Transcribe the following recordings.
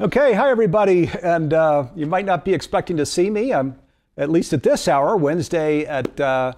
Okay, hi everybody, and uh, you might not be expecting to see me. I'm at least at this hour, Wednesday at uh,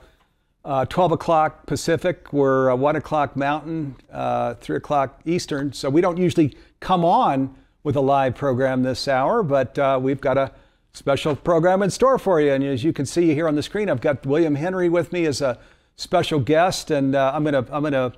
uh, 12 o'clock Pacific. We're uh, 1 o'clock Mountain, uh, 3 o'clock Eastern. So we don't usually come on with a live program this hour, but uh, we've got a special program in store for you. And as you can see here on the screen, I've got William Henry with me as a special guest, and I'm gonna I'm gonna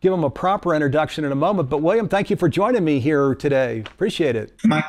give him a proper introduction in a moment. But William, thank you for joining me here today. Appreciate it. My,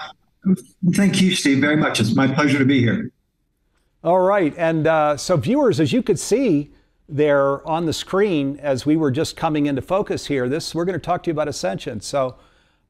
thank you, Steve, very much. It's my pleasure to be here. All right. And uh, so, viewers, as you could see there on the screen as we were just coming into focus here, this we're going to talk to you about ascension. So,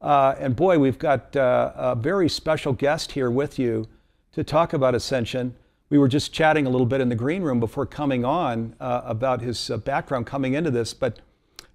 uh, and boy, we've got uh, a very special guest here with you to talk about ascension. We were just chatting a little bit in the green room before coming on uh, about his uh, background coming into this, but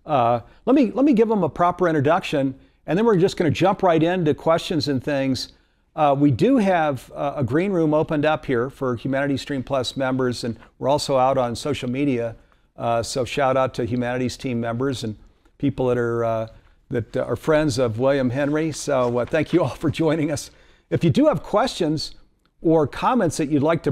uh, let me let me give them a proper introduction, and then we're just going to jump right into questions and things. Uh, we do have uh, a green room opened up here for Humanity Stream Plus members, and we're also out on social media. Uh, so shout out to Humanity's Team members and people that are uh, that are friends of William Henry. So uh, thank you all for joining us. If you do have questions or comments that you'd like to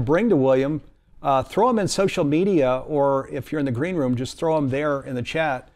bring to William, throw them in social media, or if you're in the green room, just throw them there in the chat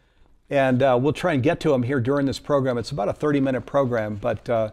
and uh, we'll try and get to them here during this program. It's about a 30-minute program, but uh,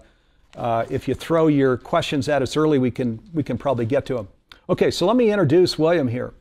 uh, if you throw your questions at us early, we can we can probably get to them. Okay, so let me introduce William here.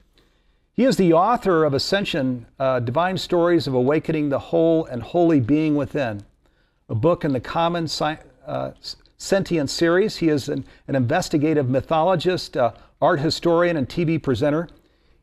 He is the author of Ascension: uh, Divine Stories of Awakening the Whole and Holy Being Within, a book in the Common uh, Sentient series. He is an, an investigative mythologist, uh, art historian, and TV presenter.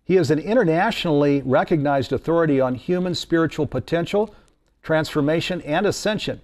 He is an internationally recognized authority on human spiritual potential, transformation, and ascension.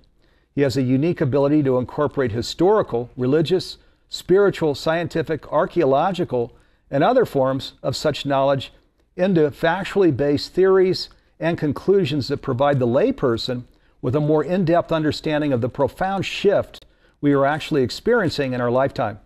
He has a unique ability to incorporate historical, religious, spiritual, scientific, archaeological, and other forms of such knowledge into factually based theories and conclusions that provide the layperson with a more in depth understanding of the profound shift we are actually experiencing in our lifetime.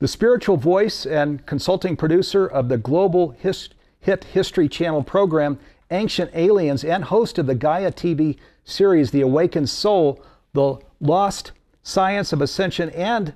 The spiritual voice and consulting producer of the global his, hit History Channel program, Ancient Aliens, and host of the Gaia TV series, The Awakened Soul, The Lost Science of Ascension, and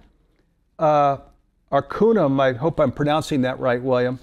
uh, Arcanum. I hope I'm pronouncing that right, William.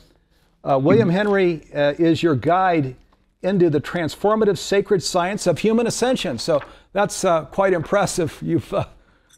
Uh, William Henry uh, is your guide into the transformative sacred science of human ascension. So that's uh, quite impressive. You've uh,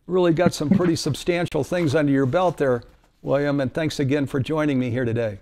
really got some pretty substantial things under your belt there, William, and thanks again for joining me here today.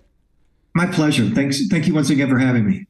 My pleasure. Thanks. Thank you once again for having me.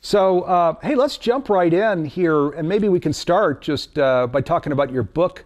So, uh, hey, let's jump right in here, and maybe we can start just uh, by talking about your book,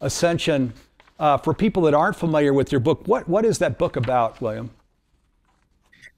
Ascension. Uh, for people that aren't familiar with your book, what, what is that book about, William?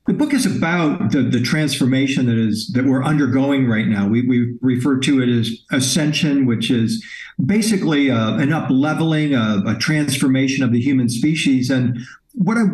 The book is about the, the transformation that is that we're undergoing right now. We, we refer to it as ascension, which is basically uh, an up leveling, a, a, transformation of the human species. And what I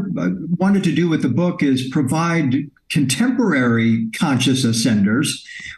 wanted to do with the book is provide contemporary conscious ascenders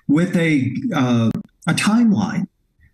with a uh, a timeline.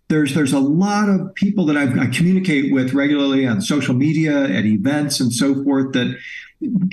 There's there's a lot of people that I've, I communicate with regularly on social media, at events, and so forth that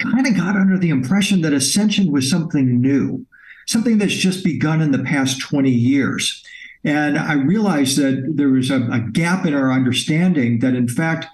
kind of got under the impression that ascension was something new, something that's just begun in the past 20 years. And I realized that there was a, a gap in our understanding that, in fact,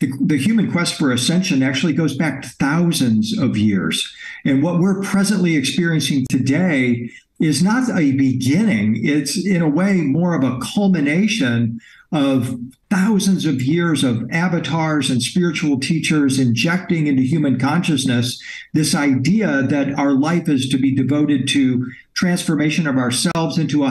the, the, human quest for ascension actually goes back thousands of years. And what we're presently experiencing today is not a beginning, it's in a way more of a culmination of thousands of years of avatars and spiritual teachers injecting into human consciousness this idea that our life is to be devoted to transformation of ourselves into a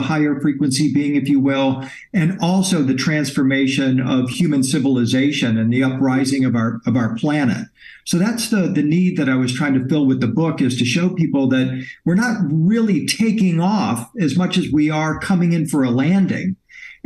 higher frequency being, if you will, and also the transformation of human civilization and the uprising of our of our planet. So that's the the need that I was trying to fill with the book is to show people that we're not really taking off as much as we are coming in for a landing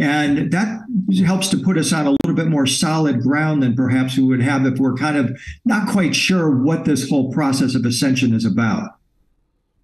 and that helps to put us on a little bit more solid ground than perhaps we would have if we're kind of not quite sure what this whole process of ascension is about.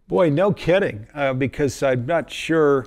Boy, no kidding, uh, because I'm not sure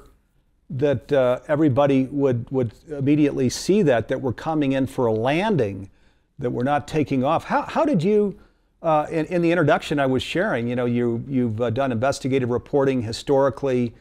that uh, everybody would, would immediately see that, that we're coming in for a landing, that we're not taking off. How, how did you, uh, in, in, the introduction I was sharing, you know, you, you've uh, done investigative reporting historically,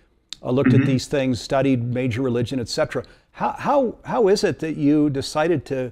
uh, looked mm-hmm. at these things, studied major religion, etc. How, how, how is it that you decided to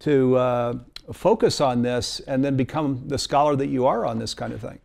to uh, focus on this and then become the scholar that you are on this kind of thing?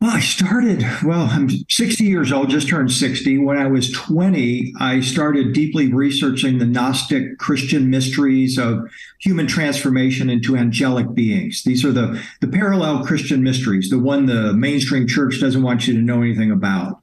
Well, I started, well, I'm 60 years old, just turned 60. When I was 20, I started deeply researching the Gnostic Christian mysteries of human transformation into angelic beings. These are the, the parallel Christian mysteries, the one the mainstream church doesn't want you to know anything about.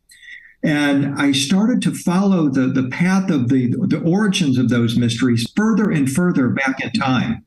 And I started to follow the, the path of the, the origins of those mysteries further and further back in time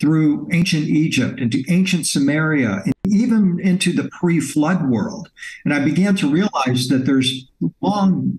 through ancient Egypt, into ancient Sumeria, and even into the pre-flood world. And I began to realize that there's long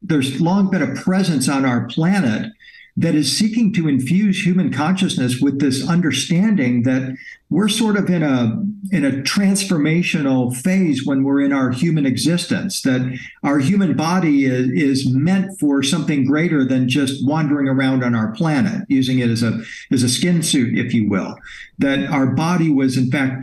there's long been a presence on our planet that is seeking to infuse human consciousness with this understanding that we're sort of in a in a transformational phase when we're in our human existence that our human body is, is meant for something greater than just wandering around on our planet using it as a as a skin suit if you will. That our body was in fact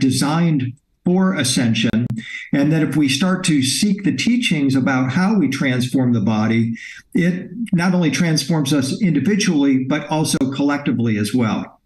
designed for ascension. And that if we start to seek the teachings about how we transform the body, it not only transforms us individually, but also collectively as well.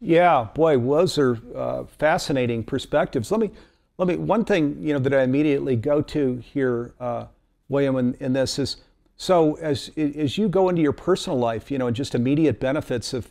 Yeah, boy, those are uh, fascinating perspectives. Let me, let me. One thing you know that I immediately go to here, uh, William, in, in this is so as as you go into your personal life, you know, and just immediate benefits of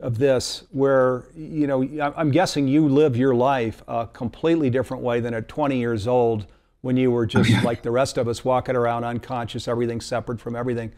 of this where you know i'm guessing you live your life a completely different way than at 20 years old when you were just like the rest of us walking around unconscious everything separate from everything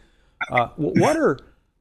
uh, what are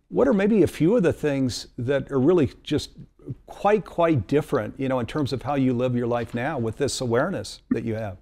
what are maybe a few of the things that are really just quite quite different you know in terms of how you live your life now with this awareness that you have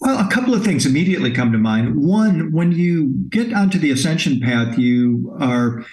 well, a couple of things immediately come to mind. One, when you get onto the ascension path, you are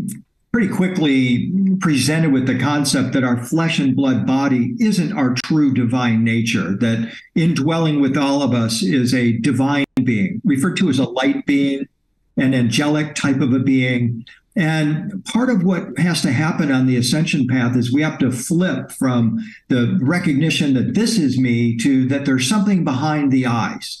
pretty quickly presented with the concept that our flesh and blood body isn't our true divine nature, that indwelling with all of us is a divine being, referred to as a light being, an angelic type of a being. And part of what has to happen on the ascension path is we have to flip from the recognition that this is me to that there's something behind the eyes.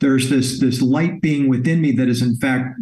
There's this this light being within me that is in fact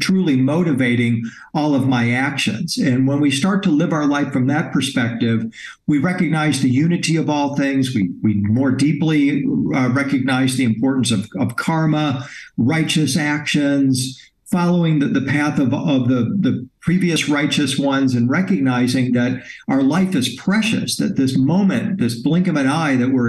truly motivating all of my actions. And when we start to live our life from that perspective we recognize the unity of all things. We we more deeply uh, recognize the importance of, of karma righteous actions following the, the path of, of the, the previous righteous ones and recognizing that our life is precious, that this moment, this blink of an eye that we're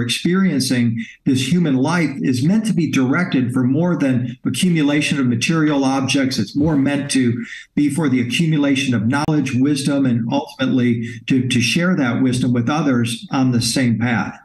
experiencing, this human life is meant to be directed for more than accumulation of material objects. It's more meant to be for the accumulation of knowledge, wisdom, and ultimately to, to share that wisdom with others on the same path.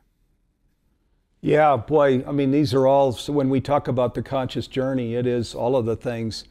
Yeah, boy, I mean, these are all, so when we talk about the conscious journey, it is all of the things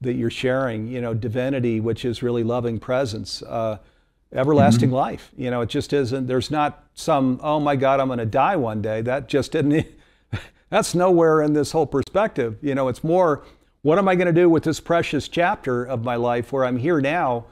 that you're sharing, you know, divinity, which is really loving presence, uh, everlasting mm-hmm. life. You know, it just isn't, there's not some, oh my God, I'm going to die one day. That just didn't, that's nowhere in this whole perspective. You know, it's more, what am I going to do with this precious chapter of my life where I'm here now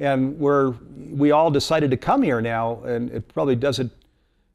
and where we all decided to come here now and it probably doesn't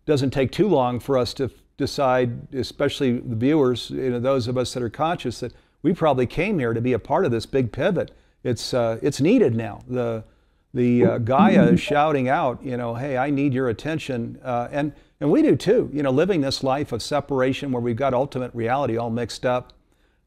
doesn't take too long for us to decide especially the viewers you know those of us that are conscious that we probably came here to be a part of this big pivot. It's, uh, it's needed now. The, the uh, Gaia is shouting out, you know, hey, I need your attention. Uh, and, and we do too, you know, living this life of separation where we've got ultimate reality all mixed up.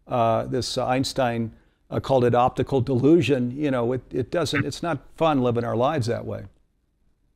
Uh, this Einstein uh, called it optical delusion. You know, it, it doesn't, it's not fun living our lives that way.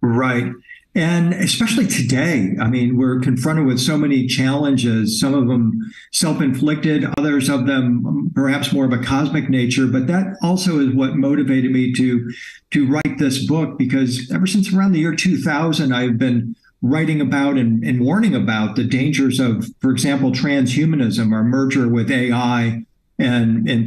Right. And especially today, I mean, we're confronted with so many challenges, some of them self inflicted, others of them perhaps more of a cosmic nature. But that also is what motivated me to, to write this book because ever since around the year 2000, I've been writing about and, and warning about the dangers of, for example, transhumanism, our merger with AI, and, and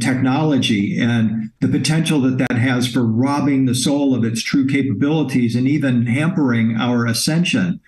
technology and the potential that that has for robbing the soul of its true capabilities and even hampering our ascension.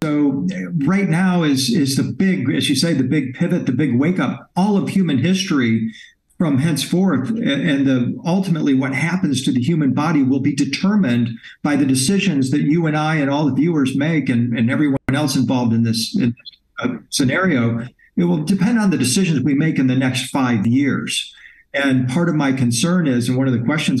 So right now is is the big, as you say, the big pivot, the big wake up. All of human history from henceforth and the ultimately what happens to the human body will be determined by the decisions that you and I and all the viewers make and, and everyone else involved in this, in this uh, scenario it will depend on the decisions we make in the next five years. And part of my concern is, and one of the questions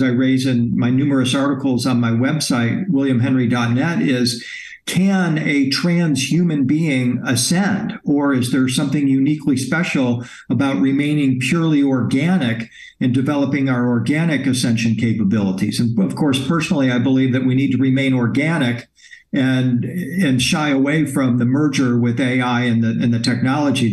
I raise in my numerous articles on my website, williamhenry.net, is can a transhuman being ascend? Or is there something uniquely special about remaining purely organic and developing our organic ascension capabilities? And of course, personally, I believe that we need to remain organic and and shy away from the merger with AI and the and the technology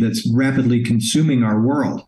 that's rapidly consuming our world.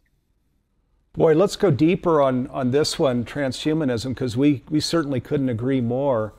Boy, let's go deeper on on this one, transhumanism, because we we certainly couldn't agree more.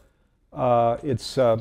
Uh, it's uh,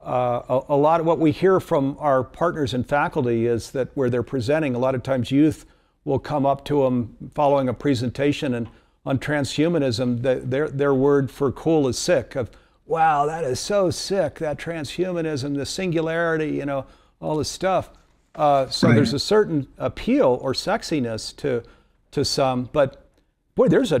uh, a, a, lot of what we hear from our partners and faculty is that where they're presenting, a lot of times youth will come up to them following a presentation and on transhumanism, the, their, their word for cool is sick of, wow, that is so sick, that transhumanism, the singularity, you know, all this stuff. Uh, so right. there's a certain appeal or sexiness to, to some, but boy, there's a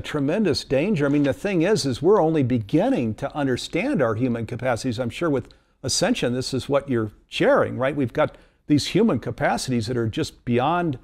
tremendous danger. I mean, the thing is, is we're only beginning to understand our human capacities. I'm sure with ascension, this is what you're sharing, right? We've got these human capacities that are just beyond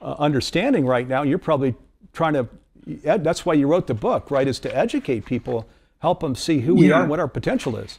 uh, understanding right now. You're probably trying to, that's why you wrote the book, right? Is to educate people, help them see who we yeah. are and what our potential is.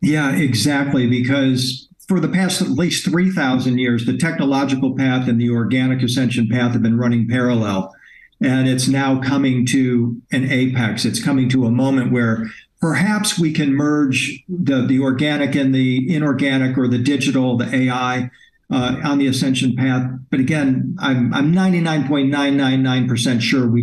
Yeah, exactly. Because for the past at least 3,000 years, the technological path and the organic ascension path have been running parallel. And it's now coming to an apex. It's coming to a moment where perhaps we can merge the, the organic and the inorganic or the digital, the AI uh, on the ascension path. But again, I'm, I'm 99.999% sure we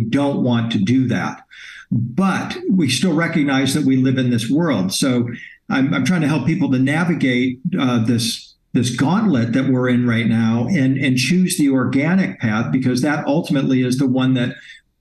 don't want to do that. But we still recognize that we live in this world. So I'm, I'm trying to help people to navigate uh, this this gauntlet that we're in right now and and choose the organic path because that ultimately is the one that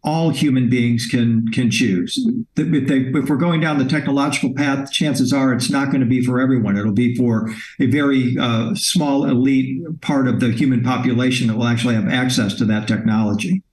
all human beings can can choose. If, they, if, we're going down the technological path, chances are it's not going to be for everyone. It'll be for a very uh, small elite part of the human population that will actually have access to that technology.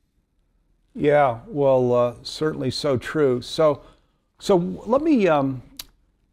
Yeah, well, uh, certainly so true. So, so let me um,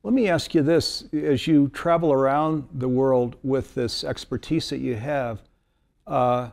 let me ask you this: as you travel around the world with this expertise that you have. Uh,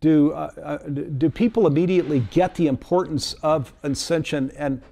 do, uh, uh do people immediately get the importance of ascension? And,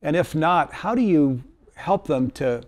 and if not, how do you help them to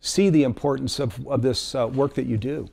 see the importance of, of this uh, work that you do?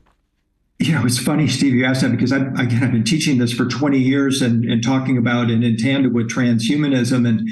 You know, it's funny, Steve, you asked that because I, again, I've been teaching this for 20 years and, and talking about it in tandem with transhumanism. And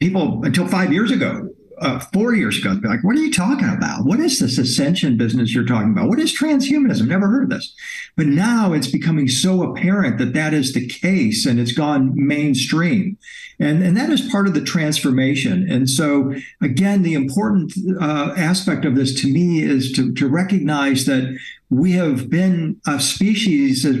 people, until five years ago, uh, four years ago, be like, what are you talking about? What is this ascension business you're talking about? What is transhumanism? Never heard of this. But now it's becoming so apparent that that is the case and it's gone mainstream. And, and that is part of the transformation. And so, again, the important uh, aspect of this to me is to, to recognize that we have been a species, as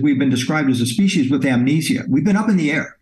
we've been described as a species with amnesia. We've been up in the air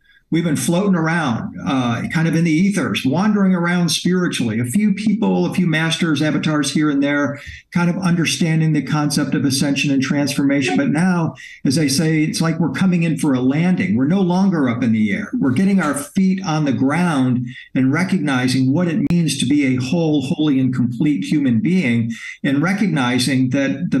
we've been floating around, uh, kind of in the ethers, wandering around spiritually. A few people, a few masters, avatars here and there, kind of understanding the concept of ascension and transformation. But now, as I say, it's like we're coming in for a landing. We're no longer up in the air. We're getting our feet on the ground and recognizing what it means to be a whole, holy, and complete human being, and recognizing that the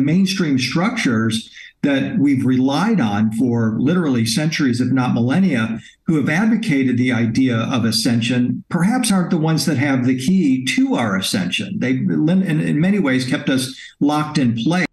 mainstream structures that we've relied on for literally centuries, if not millennia, who have advocated the idea of ascension, perhaps aren't the ones that have the key to our ascension. They, in, many ways, kept us locked in place,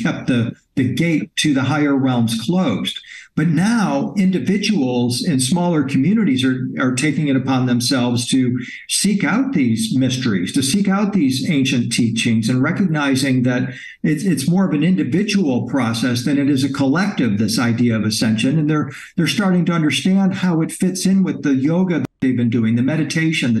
kept the, the gate to the higher realms closed. But now individuals in smaller communities are, are taking it upon themselves to seek out these mysteries, to seek out these ancient teachings and recognizing that it's, it's more of an individual process than it is a collective, this idea of ascension. And they're, they're starting to understand how it fits in with the yoga they've been doing, the meditation, the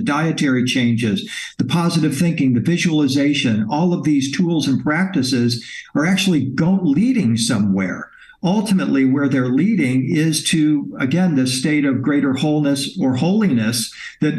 dietary changes, the positive thinking, the visualization, all of these tools and practices are actually go- leading somewhere ultimately where they're leading is to again this state of greater wholeness or holiness that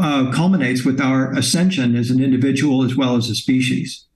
uh, culminates with our ascension as an individual as well as a species.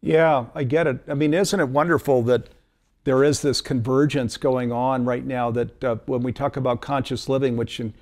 Yeah i get it. I mean isn't it wonderful that there is this convergence going on right now that uh, when we talk about conscious living which in,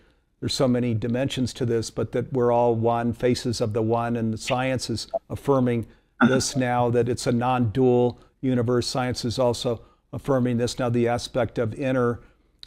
there's so many dimensions to this but that we're all one faces of the one and the science is affirming this now that it's a non-dual universe. Science is also affirming this now the aspect of inner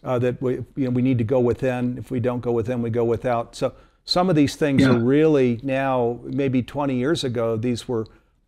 uh, that we, you know, we need to go within. If we don't go within, we go without. So some of these things yeah. are really now, maybe 20 years ago, these were,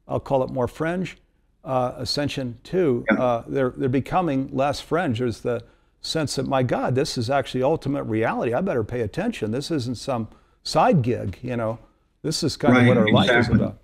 I'll call it more fringe. Uh, Ascension 2, yeah. uh, they're, they're becoming less fringe. There's the sense that, my God, this is actually ultimate reality. I better pay attention. This isn't some side gig, you know. This is kind right, of what our exactly. life is about.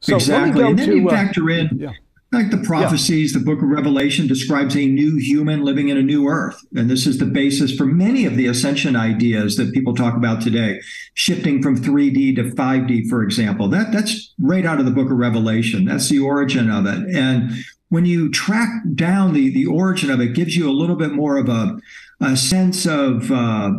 So exactly. and then to, you uh, factor in yeah. Like the prophecies, yeah. the book of Revelation describes a new human living in a new earth. And this is the basis for many of the ascension ideas that people talk about today, shifting from 3D to 5D, for example. That that's right out of the book of Revelation. That's the origin of it. And when you track down the, the origin of it, gives you a little bit more of a, a sense of uh,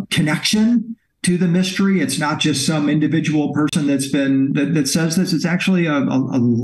connection to the mystery. It's not just some individual person that's been that, that says this. It's actually a, a,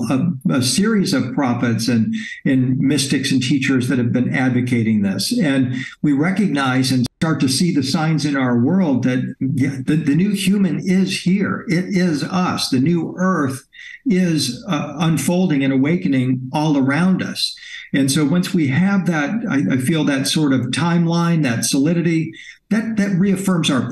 a, a, series of prophets and, and mystics and teachers that have been advocating this. And we recognize and start to see the signs in our world that the, the new human is here. It is us. The new earth is uh, unfolding and awakening all around us. And so once we have that, I, I, feel that sort of timeline, that solidity, that that reaffirms our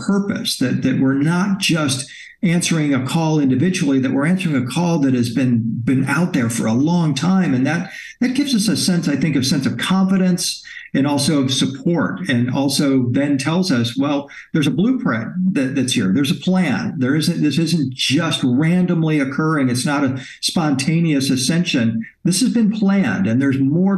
purpose. That that we're not just answering a call individually, that we're answering a call that has been been out there for a long time, and that that gives us a sense, I think, of sense of confidence and also of support, and also then tells us, well, there's a blueprint that, that's here. There's a plan. There isn't. This isn't just randomly occurring. It's not a spontaneous ascension. This has been planned, and there's more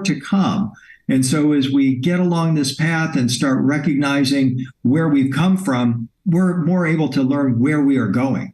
to come. And so as we get along this path and start recognizing where we've come from, we're more able to learn where we are going.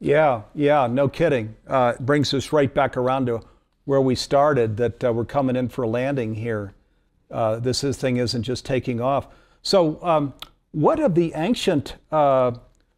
Yeah, yeah, no kidding. Uh, brings us right back around to where we started, that uh, we're coming in for a landing here. Uh, this is, thing isn't just taking off. So, um, what of the ancient uh,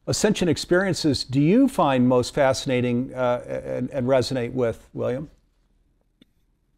ascension experiences do you find most fascinating uh, and, and resonate with, William?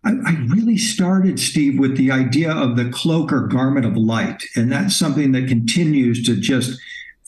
I, I really started, Steve, with the idea of the cloak or garment of light. And that's something that continues to just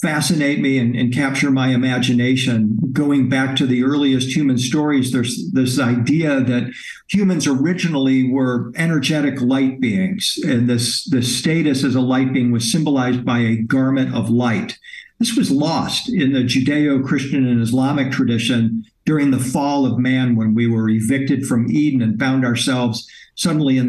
fascinate me and, and, capture my imagination. Going back to the earliest human stories, there's this idea that humans originally were energetic light beings, and this, this status as a light being was symbolized by a garment of light. This was lost in the Judeo Christian and Islamic tradition during the fall of man when we were evicted from Eden and found ourselves suddenly in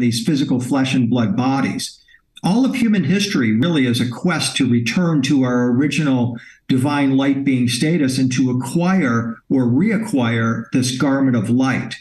these physical flesh and blood bodies. All of human history really is a quest to return to our original divine light being status and to acquire or reacquire this garment of light.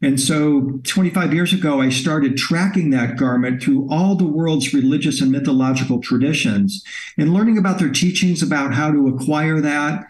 And so 25 years ago, I started tracking that garment through all the world's religious and mythological traditions and learning about their teachings about how to acquire that,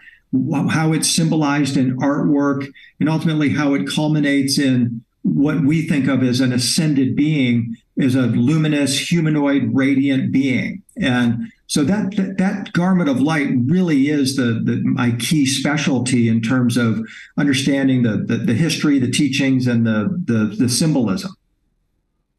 how it's symbolized in artwork, and ultimately how it culminates in what we think of as an ascended being is a luminous humanoid radiant being. And so that, that, that garment of light really is the, the my key specialty in terms of understanding the the, the history the teachings and the, the the symbolism.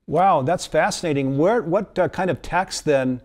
Wow that's fascinating. Where what uh, kind of text then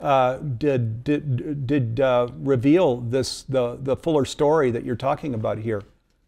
uh, did did, did uh, reveal this the the fuller story that you're talking about here,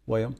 William?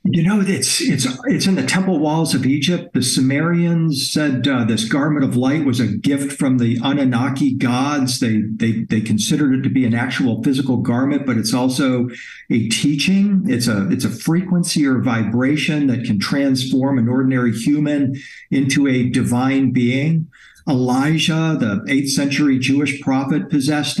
You know, it's it's it's in the temple walls of Egypt. The Sumerians said uh, this garment of light was a gift from the Anunnaki gods. They they they considered it to be an actual physical garment, but it's also a teaching. It's a it's a frequency or vibration that can transform an ordinary human into a divine being. Elijah, the 8th century Jewish prophet, possessed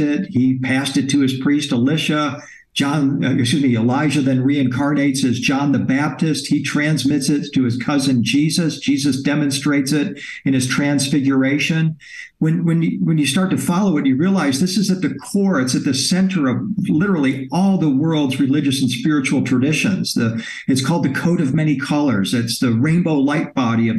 it. He passed it to his priest Elisha. John, uh, excuse me, Elijah then reincarnates as John the Baptist. He transmits it to his cousin Jesus. Jesus demonstrates it in his transfiguration. When, when, you, when you start to follow it, you realize this is at the core, it's at the center of literally all the world's religious and spiritual traditions. The, it's called the Coat of Many Colors. It's the rainbow light body of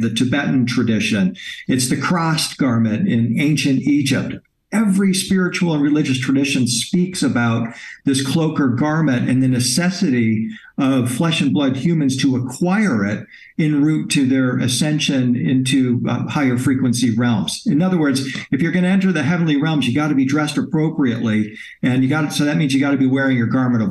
the Tibetan tradition. It's the crossed garment in ancient Egypt every spiritual and religious tradition speaks about this cloak or garment and the necessity of flesh and blood humans to acquire it en route to their ascension into uh, higher frequency realms. In other words, if you're going to enter the heavenly realms, you got to be dressed appropriately, and you got so that means you got to be wearing your garment of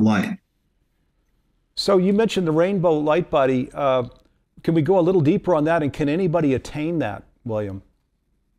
light. So you mentioned the rainbow light body. Uh, can we go a little deeper on that, and can anybody attain that, William?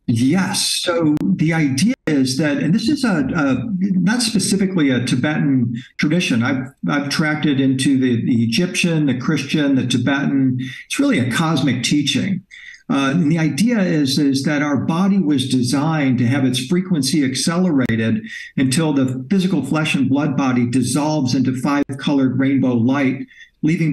Yes. So the idea is that, and this is a, a, not specifically a Tibetan tradition. I've I've tracked it into the, the Egyptian, the Christian, the Tibetan. It's really a cosmic teaching. Uh, and the idea is, is that our body was designed to have its frequency accelerated until the physical flesh and blood body dissolves into five colored rainbow light, leaving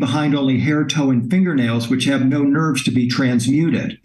behind only hair, toe, and fingernails, which have no nerves to be transmuted.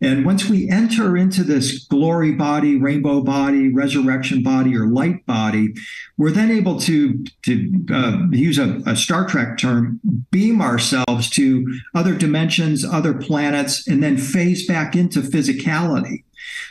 And once we enter into this glory body, rainbow body, resurrection body, or light body, we're then able to, to uh, use a, a Star Trek term, beam ourselves to other dimensions, other planets, and then phase back into physicality.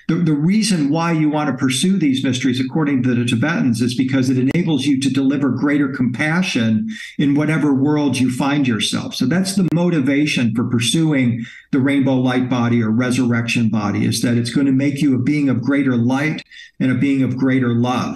The, the reason why you want to pursue these mysteries, according to the Tibetans, is because it enables you to deliver greater compassion in whatever world you find yourself. So that's the motivation for pursuing the rainbow light body or resurrection body, is that it's going to make you a being of greater light and a being of greater love.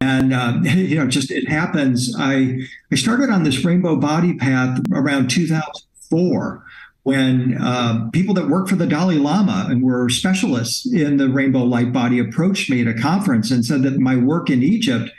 And uh, you know, just it happens. I I started on this rainbow body path around 2004 when uh, people that work for the Dalai Lama and were specialists in the rainbow light body approached me at a conference and said that my work in Egypt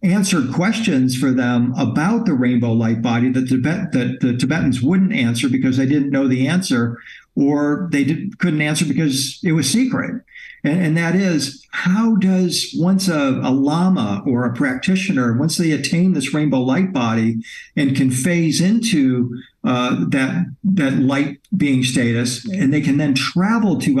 answered questions for them about the rainbow light body that, Tibet, that the Tibetans wouldn't answer because they didn't know the answer or they did, couldn't answer because it was secret. And, and that is, how does once a, a, lama or a practitioner, once they attain this rainbow light body and can phase into uh, that that light being status, and they can then travel to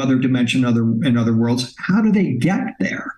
other dimension, other in other worlds, how do they get there?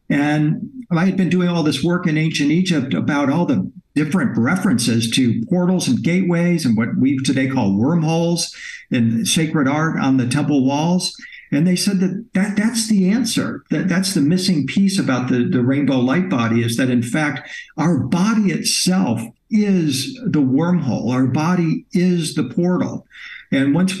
And I had been doing all this work in ancient Egypt about all the different references to portals and gateways and what we today call wormholes in sacred art on the temple walls. And they said that, that that's the answer. That that's the missing piece about the, the rainbow light body is that in fact our body itself is the wormhole. Our body is the portal. And once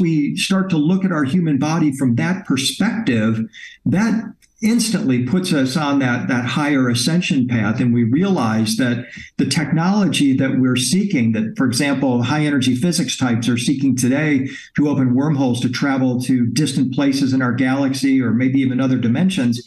we start to look at our human body from that perspective, that instantly puts us on that, that higher ascension path. And we realize that the technology that we're seeking, that, for example, high energy physics types are seeking today to open wormholes to travel to distant places in our galaxy or maybe even other dimensions,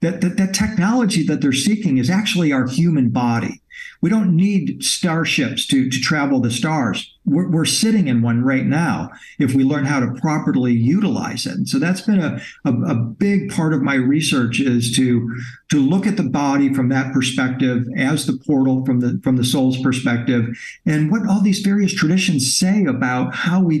that, that, that technology that they're seeking is actually our human body. We don't need starships to, to travel the stars. We're, we're sitting in one right now if we learn how to properly utilize it. And so that's been a, a, a big part of my research is to, to look at the body from that perspective as the portal from the, from the soul's perspective and what all these various traditions say about how we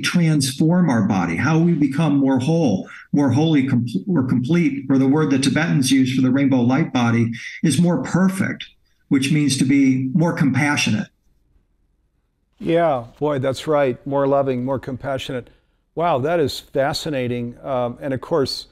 transform our body, how we become more whole, more holy com- or complete, or the word that Tibetans use for the rainbow light body is more perfect which means to be more compassionate. Yeah, boy, that's right. More loving, more compassionate. Wow, that is fascinating. Um, and of course,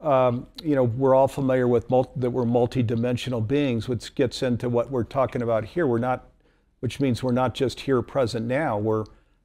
um, you know, we're all familiar with multi, that we're multidimensional beings, which gets into what we're talking about here. We're not, which means we're not just here, present now. We're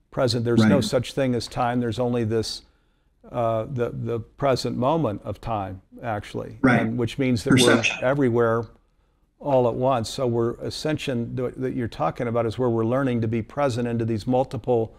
present. There's right. no such thing as time. There's only this, uh, the the present moment of time, actually. Right. And, which means that Perception. we're everywhere all at once. So we're ascension that you're talking about is where we're learning to be present into these multiple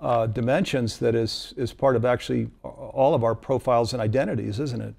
uh, dimensions that is is part of actually all of our profiles and identities, isn't it?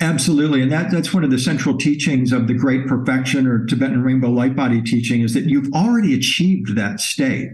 Absolutely, and that that's one of the central teachings of the Great Perfection or Tibetan Rainbow Light Body teaching is that you've already achieved that state.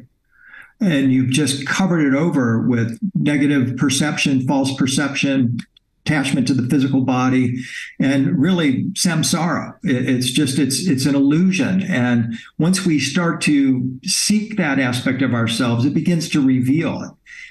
And you've just covered it over with negative perception, false perception, attachment to the physical body. And really samsara it's just it's it's an illusion. And once we start to seek that aspect of ourselves it begins to reveal it.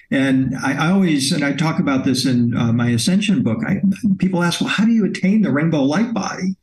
And I, I always and i talk about this in uh, my ascension book I, people ask well how do you attain the rainbow light body?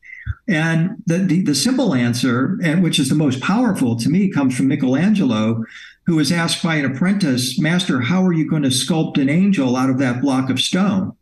And the, the, the simple answer and which is the most powerful to me comes from michelangelo who was asked by an apprentice master how are you going to sculpt an angel out of that block of stone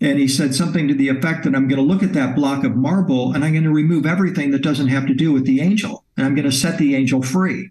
and he said something to the effect that I'm going to look at that block of marble and I'm going to remove everything that doesn't have to do with the angel and I'm going to set the angel free.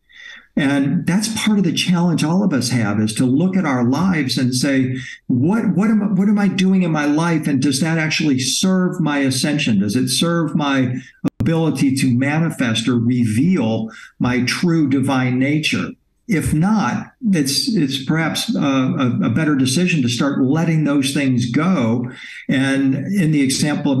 And that's part of the challenge all of us have is to look at our lives and say, what, what am what am I doing in my life? And does that actually serve my ascension? Does it serve my ability to manifest or reveal my true divine nature? If not, it's it's perhaps uh, a, a, better decision to start letting those things go. And in the example of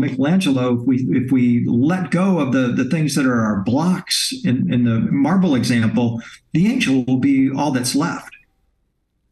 Michelangelo, if we if we let go of the the things that are our blocks in, in the marble example, the angel will be all that's left.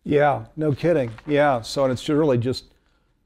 Yeah, no kidding. Yeah. So it's really just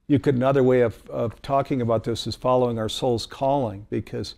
you could another way of, of talking about this is following our soul's calling because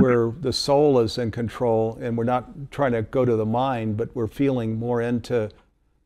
where the soul is in control and we're not trying to go to the mind, but we're feeling more into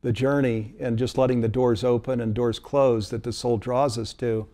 the journey and just letting the doors open and doors close that the soul draws us to,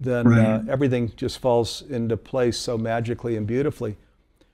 then uh, right. uh, everything just falls into place so magically and beautifully.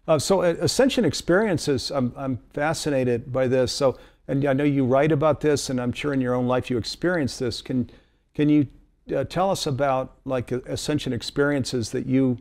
Uh, so uh, ascension experiences, I'm, I'm fascinated by this. So, and I know you write about this, and I'm sure in your own life you experience this. Can can you uh, tell us about like ascension experiences that you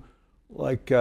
like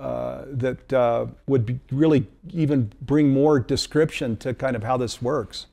uh, that uh, would be really even bring more description to kind of how this works.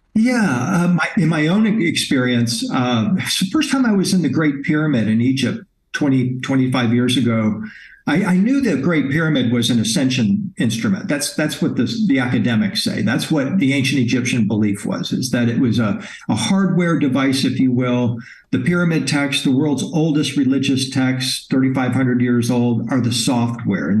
Yeah, uh, in my own experience, uh, the first time I was in the Great Pyramid in Egypt 20, 25 years ago, I, I, knew the Great Pyramid was an ascension instrument. That's that's what the, the academics say. That's what the ancient Egyptian belief was, is that it was a, a hardware device, if you will. The pyramid text, the world's oldest religious text, 3,500 years old, are the software. And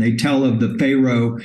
they tell of the Pharaoh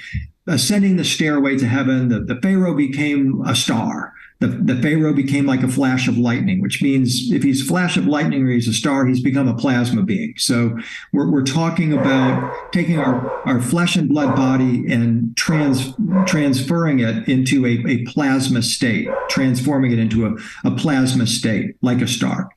ascending the stairway to heaven. The, the Pharaoh became a star the, the Pharaoh became like a flash of lightning, which means if he's a flash of lightning or he's a star, he's become a plasma being. So we're, we're talking about taking our, our flesh and blood body and trans, transferring it into a, a plasma state, transforming it into a, a plasma state like a star.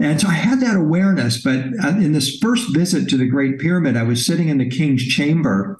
And so I had that awareness, but uh, in this first visit to the Great Pyramid, I was sitting in the king's chamber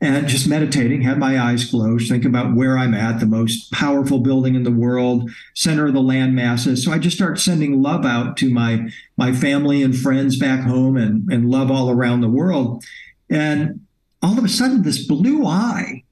and just meditating, had my eyes closed, think about where I'm at, the most powerful building in the world, center of the land masses. So I just start sending love out to my my family and friends back home and, and love all around the world. And all of a sudden, this blue eye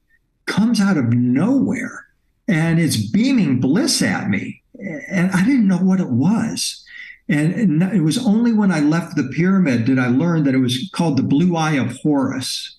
comes out of nowhere and it's beaming bliss at me. And I didn't know what it was. And it was only when I left the pyramid did I learn that it was called the blue eye of Horus.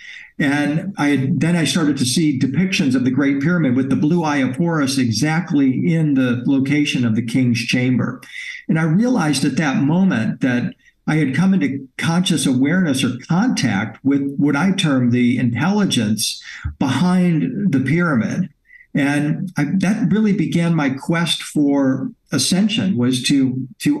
And I then I started to see depictions of the Great Pyramid with the blue eye of Horus exactly in the location of the king's chamber. And I realized at that moment that I had come into conscious awareness or contact with what I term the intelligence behind the pyramid. And I, that really began my quest for ascension was to to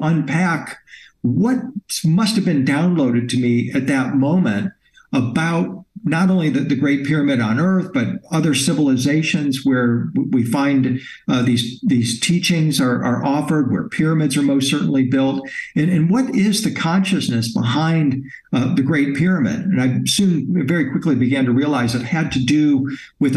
unpack what must have been downloaded to me at that moment about not only the, the Great Pyramid on Earth, but other civilizations where we find uh, these these teachings are, are offered, where pyramids are most certainly built, and, and what is the consciousness behind uh, the Great Pyramid? And I soon very quickly began to realize it had to do with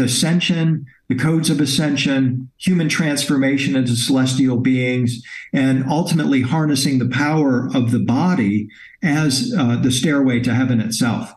ascension, the codes of ascension, human transformation into celestial beings, and ultimately harnessing the power of the body as uh, the stairway to heaven itself.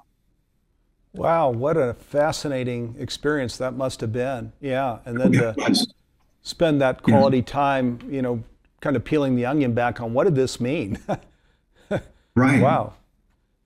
Wow, what a fascinating experience that must have been. Yeah, and then to spend that quality yeah. time, you know, kind of peeling the onion back on what did this mean? right. Wow,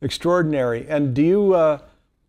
extraordinary. And do you, uh,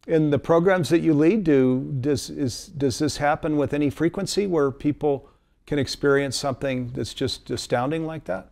in the programs that you lead, do does is does this happen with any frequency where people can experience something that's just astounding like that?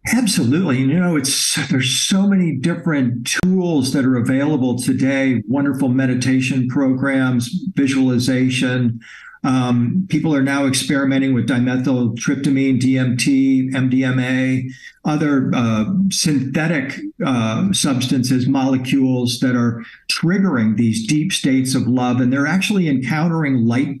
Absolutely. You know, it's there's so many different tools that are available today, wonderful meditation programs, visualization. Um, people are now experimenting with dimethyltryptamine, DMT, MDMA, other uh, synthetic uh, substances, molecules that are triggering these deep states of love. And they're actually encountering light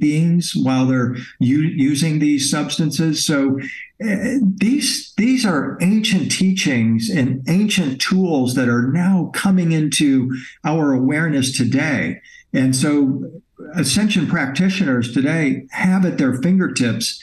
beings while they're using these substances. So uh, these these are ancient teachings and ancient tools that are now coming into our awareness today. And so ascension practitioners today have at their fingertips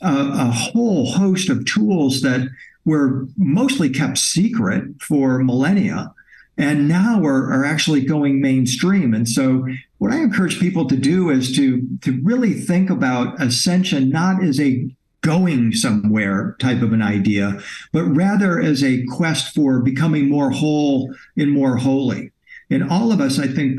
a whole host of tools that were mostly kept secret for millennia and now are, are actually going mainstream. And so what I encourage people to do is to to really think about ascension not as a going somewhere type of an idea, but rather as a quest for becoming more whole and more holy. And all of us, I think,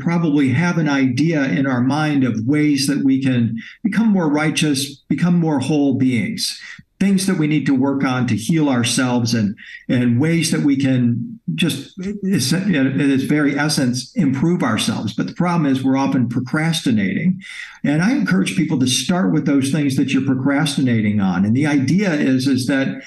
probably have an idea in our mind of ways that we can become more righteous, become more whole beings, things that we need to work on to heal ourselves, and, and ways that we can just, in its very essence, improve ourselves. But the problem is we're often procrastinating. And I encourage people to start with those things that you're procrastinating on. And the idea is, is that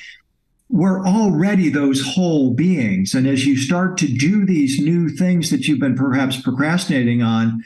we're already those whole beings. And as you start to do these new things that you've been perhaps procrastinating on,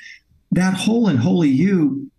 that whole and holy you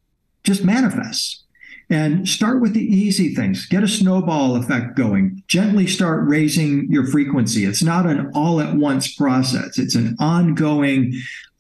just manifests. And start with the easy things. Get a snowball effect going. Gently start raising your frequency. It's not an all at once process. It's an ongoing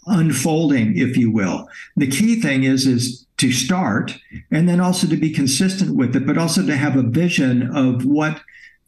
unfolding, if you will. The key thing is, is to start and then also to be consistent with it, but also to have a vision of what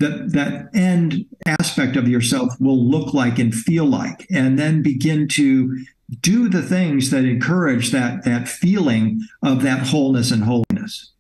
that that end aspect of yourself will look like and feel like and then begin to do the things that encourage that that feeling of that wholeness and holiness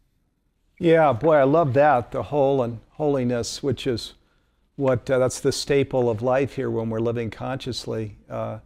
yeah boy i love that the whole and holiness which is what uh, that's the staple of life here when we're living consciously uh,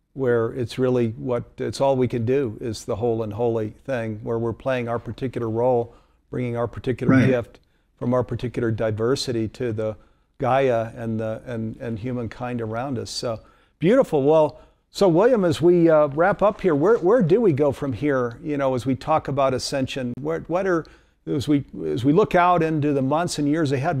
where it's really what it's all we can do is the whole and holy thing where we're playing our particular role bringing our particular right. gift from our particular diversity to the Gaia and the and, and humankind around us. So beautiful. Well, so William, as we uh, wrap up here, where where do we go from here? You know, as we talk about ascension, where, what are as we as we look out into the months and years ahead,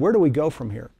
where do we go from here?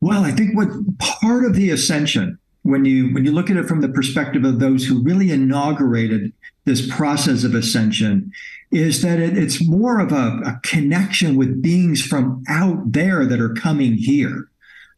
Well, I think what part of the ascension, when you when you look at it from the perspective of those who really inaugurated this process of ascension, is that it, it's more of a, a connection with beings from out there that are coming here.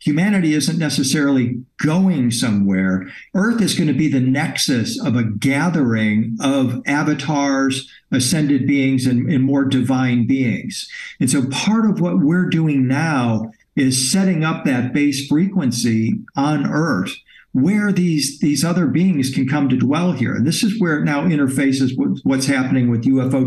Humanity isn't necessarily going somewhere. Earth is going to be the nexus of a gathering of avatars, ascended beings, and, and more divine beings. And so part of what we're doing now is setting up that base frequency on Earth where these these other beings can come to dwell here. And this is where it now interfaces with what's happening with UFO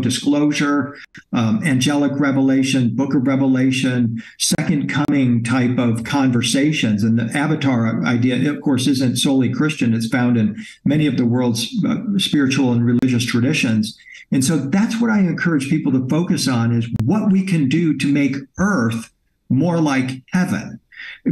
disclosure, um, angelic revelation, Book of Revelation, second coming type of conversations. And the avatar idea, of course, isn't solely Christian. It's found in many of the world's uh, spiritual and religious traditions. And so that's what I encourage people to focus on is what we can do to make Earth more like heaven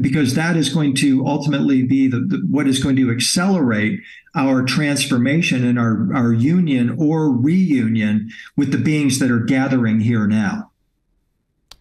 because that is going to ultimately be the, the, what is going to accelerate our transformation and our, our union or reunion with the beings that are gathering here now.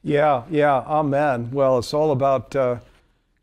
Yeah, yeah, amen. Well, it's all about uh,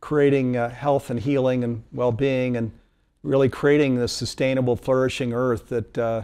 creating uh, health and healing and well being and really creating this sustainable, flourishing earth that uh,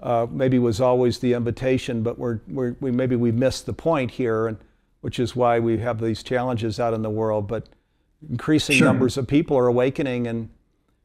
uh, maybe was always the invitation, but we're, we're, we maybe we missed the point here. And which is why we have these challenges out in the world. But increasing sure. numbers of people are awakening and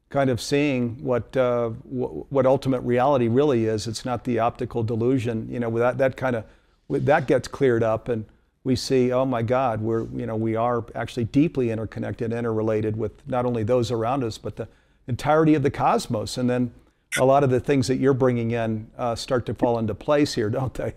kind of seeing what uh, w- what ultimate reality really is. It's not the optical delusion. You know, that that kind of that gets cleared up, and we see, oh my God, we're you know we are actually deeply interconnected, interrelated with not only those around us, but the entirety of the cosmos. And then a lot of the things that you're bringing in uh, start to fall into place here, don't they?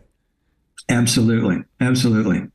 Absolutely, absolutely.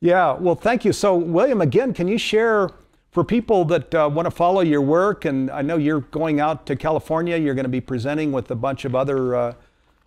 Yeah, well, thank you. So, William, again, can you share for people that uh, want to follow your work? And I know you're going out to California, you're going to be presenting with a bunch of other uh,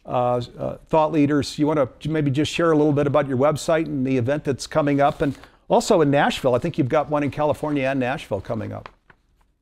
uh, uh thought leaders. You want to maybe just share a little bit about your website and the event that's coming up? And also in Nashville, I think you've got one in California and Nashville coming up.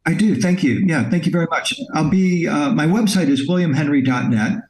I do. Thank you. Yeah, thank you very much. I'll be, uh, my website is williamhenry.net.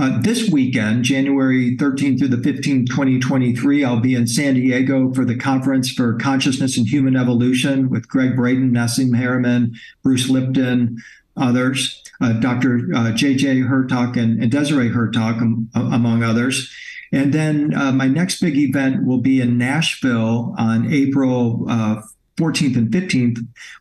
Uh, this weekend, January 13th through the 15th, 2023, I'll be in San Diego for the Conference for Consciousness and Human Evolution with Gregg Braden, Nassim Haramein, Bruce Lipton, others, uh, Dr. Uh, J.J. Hurtak and, and Desiree Hurtak, um, among others. And then uh, my next big event will be in Nashville on April 14th uh, and 15th,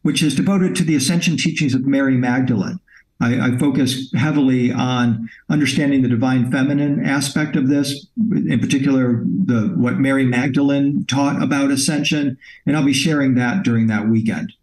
which is devoted to the ascension teachings of Mary Magdalene. I, I, focus heavily on understanding the divine feminine aspect of this, in particular, the what Mary Magdalene taught about ascension, and I'll be sharing that during that weekend.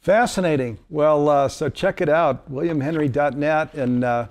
Fascinating. Well, uh, so check it out, WilliamHenry.net, and uh,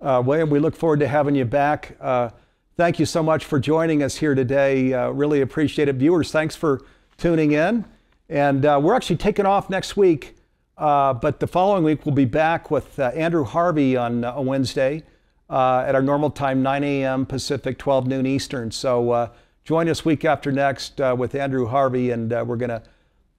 uh, William, we look forward to having you back. Uh, thank you so much for joining us here today. Uh, really appreciate it, viewers. Thanks for tuning in, and uh, we're actually taking off next week Uh, but the following week, we'll be back with uh, Andrew Harvey on a Wednesday at our normal time, 9 a.m. Pacific, 12 noon Eastern. So join us week after next with Andrew Harvey, and we're going to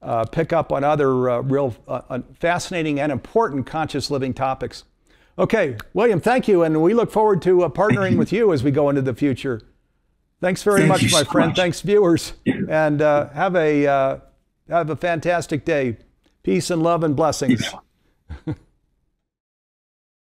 uh, pick up on other uh, real uh, fascinating and important conscious living topics. Okay, William, thank you, and we look forward to uh, partnering with you as we go into the future. Thanks very thank much, my so friend. Much. Thanks, viewers, and uh, have a uh, have a fantastic day. Peace and love and blessings. Yeah.